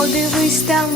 Podemos estar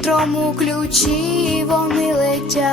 вітром у ключі вони летять,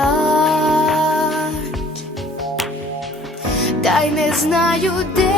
та й не знаю, де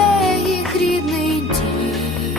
їх рідний дім,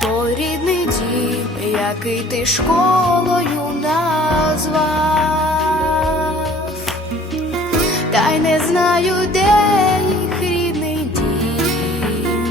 той рідний дім, який ти школою назвав. Та й не знаю, де їх рідний дім,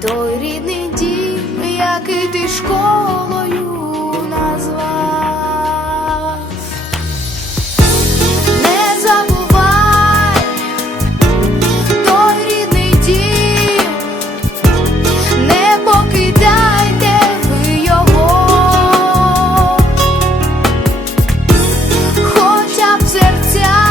той рідний дім, який ти школою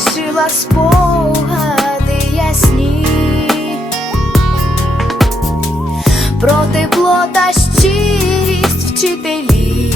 залишила спогади ясні. Про тепло та щирість вчителів,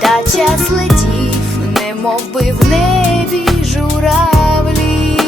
та час летів, немов би в небі журавлі.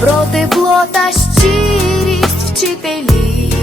Про тепло та щирість вчителів,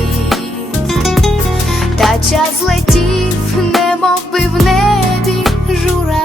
та час летів, немов би в небі журавлі.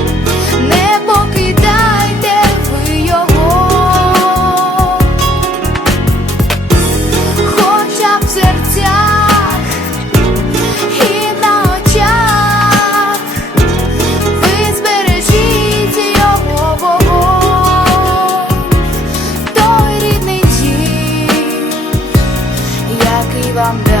Який вам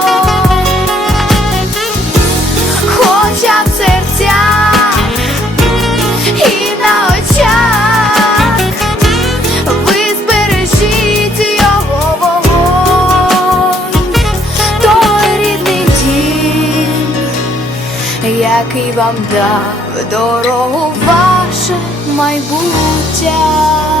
вам дав дорогу ваше майбуття.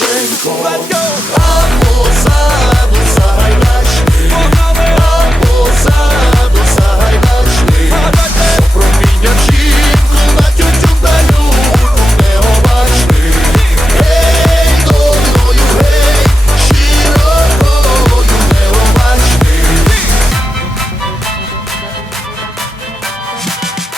Let go.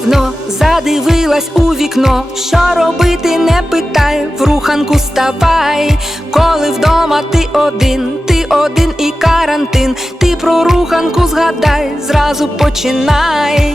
Давно задивилась у вікно. Що робити, не питай, в руханку ставай. Коли вдома ти один, ти один і карантин. Ти про руханку згадай, зразу починай.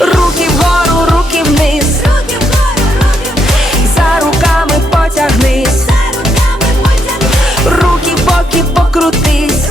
Руки вгору, руки вниз, Руки вгору, руки вниз, за руками потягнись, за руками потягни, руки в боки покрутись,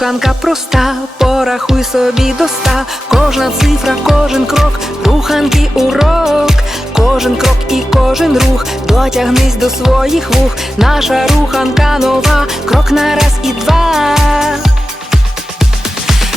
руханка проста, порахуй собі до ста. Кожна цифра, кожен крок, руханки урок. Кожен крок і кожен рух, дотягнись до своїх вух. Наша руханка нова, крок на раз і два.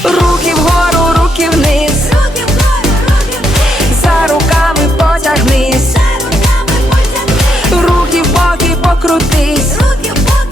Руки вгору, руки вниз, Руки вгору, руки вниз, за руками потягнись, за руками потягни, руки в боки покрутись. руки в боки покрути,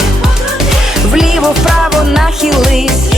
Вліво, вправо нахились,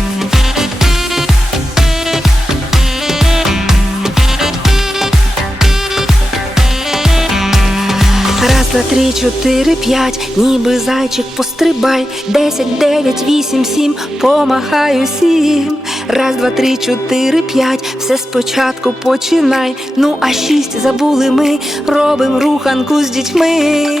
Раз, два, три, чотири, п'ять, ніби зайчик пострибай. Десять, дев'ять, вісім, сім, помахай усім. Раз, два, три, чотири, п'ять, все спочатку починай. Ну, а шість забули ми, робим руханку з дітьми.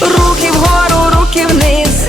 Руки вгору, руки вниз,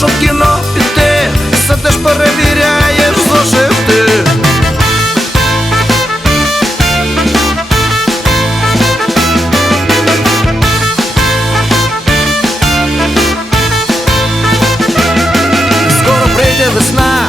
щоб в кіно піти, сидиш, перевіряєш зошити. Скоро прийде весна,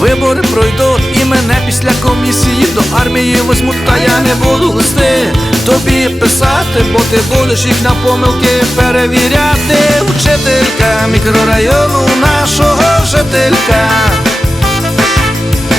вибори пройдуть і мене після комісії до армії возьмуть, та я не буду листи тобі писати, бо ти будеш їх на помилки перевіряти. Вчителька мікрорайону нашого жителька.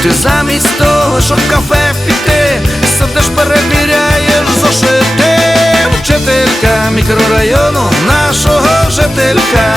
Ти замість того, щоб кафе піти, сидиш, перевіряєш зошити. Вчителька мікрорайону нашого жителька.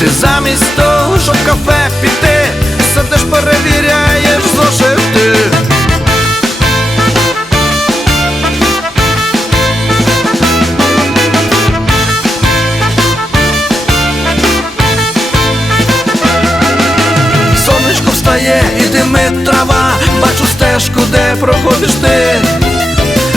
Ти замість того, щоб кафе піти, сидиш, перевіряєш де проходиш ти.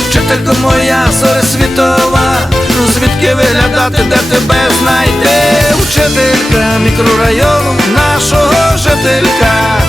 Вчителько моя зоря світова, ну звідки виглядати, де тебе знайти? Вчителька мікрорайону, нашого жителька.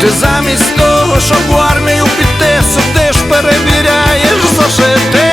Ти замість того, щоб в армію піти, сидиш, перевіряєш зошити.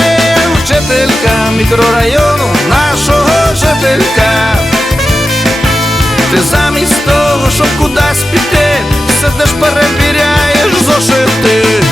Вчителька мікрорайону нашого жителька. Ти замість того, щоб кудись піти, сидиш, перевіряєш зошити.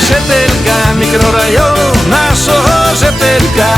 Жителька мікрорайону нашого жителька.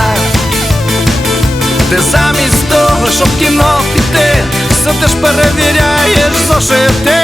Ти замість того, щоб кіно піти, сидиш, перевіряєш зошити.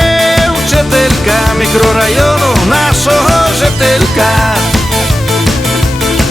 Вчителька мікрорайону нашого жителька.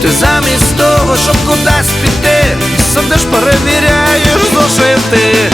Ти замість того, щоб кудись піти, сидиш, перевіряєш зошити.